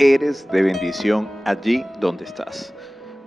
eres de bendición allí donde estás.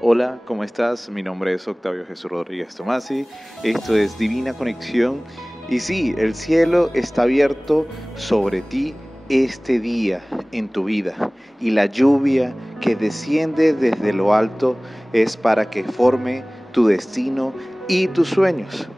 Hola, ¿cómo estás? Mi nombre es Octavio Jesús Rodríguez Tomasi. Esto es Divina Conexión. Y sí, el cielo está abierto sobre ti este día en tu vida. Y la lluvia que desciende desde lo alto es para que forme tu destino y tus sueños.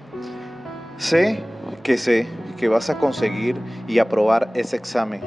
Sé que sé que vas a conseguir y aprobar ese examen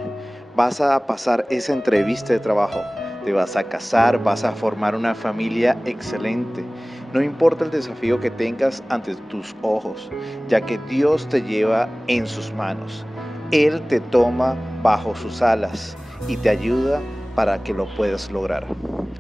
vas a pasar esa entrevista de trabajo, te vas a casar, vas a formar una familia excelente. No importa el desafío que tengas ante tus ojos, ya que Dios te lleva en sus manos. Él te toma bajo sus alas y te ayuda para que lo puedas lograr.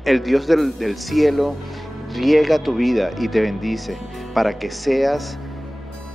El Dios del, del cielo riega tu vida y te bendice para que seas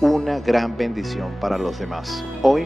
una gran bendición para los demás. Hoy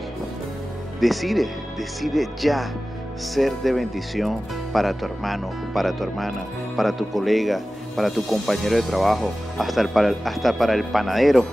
Decide, decide ya ser de bendición para tu hermano, para tu hermana, para tu colega, para tu compañero de trabajo, hasta, para, hasta para el panadero,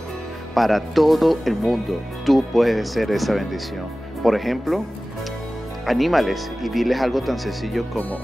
para todo el mundo. Tú puedes ser esa bendición. Por ejemplo, anímales y diles algo tan sencillo como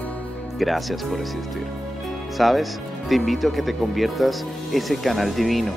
gracias por existir. ¿Sabes? Te invito a que te conviertas ese canal divino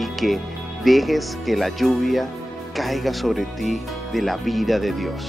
y que dejes que la lluvia caiga sobre ti de la vida de Dios,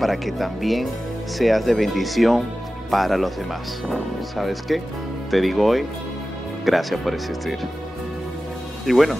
para que también seas de bendición para los demás. ¿Sabes qué? Te digo hoy, gracias por existir. Y bueno,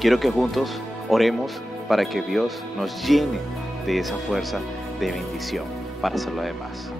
quiero que juntos oremos para que Dios nos llene de esa fuerza de bendición para hacer lo demás.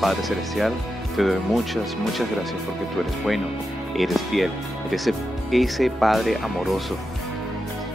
Padre Celestial, te doy muchas, muchas gracias porque tú eres bueno, eres fiel, eres ese, ese Padre amoroso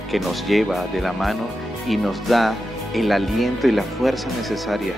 que nos lleva de la mano y nos da el aliento y la fuerza necesaria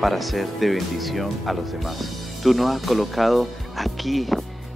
para ser de bendición a los demás. Tú nos has colocado aquí,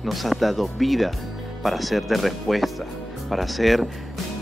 nos has dado vida para ser de respuesta, para hacer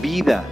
vida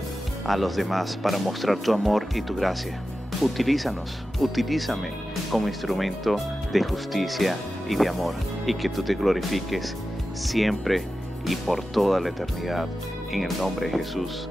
a los demás, para mostrar tu amor y tu gracia. Utilízanos, utilízame como instrumento de justicia y de amor y que tú te glorifiques siempre y por toda la eternidad. En el nombre de Jesús.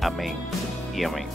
Amén y amén.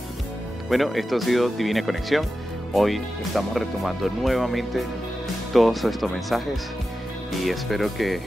Bueno, esto ha sido Divina Conexión. Hoy estamos retomando nuevamente todos estos mensajes y espero que,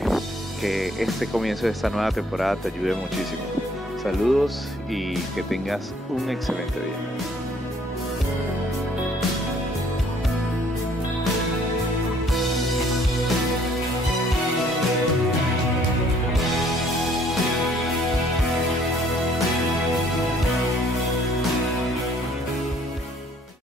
que este comienzo de esta nueva temporada te ayude muchísimo. Saludos y que tengas un excelente día.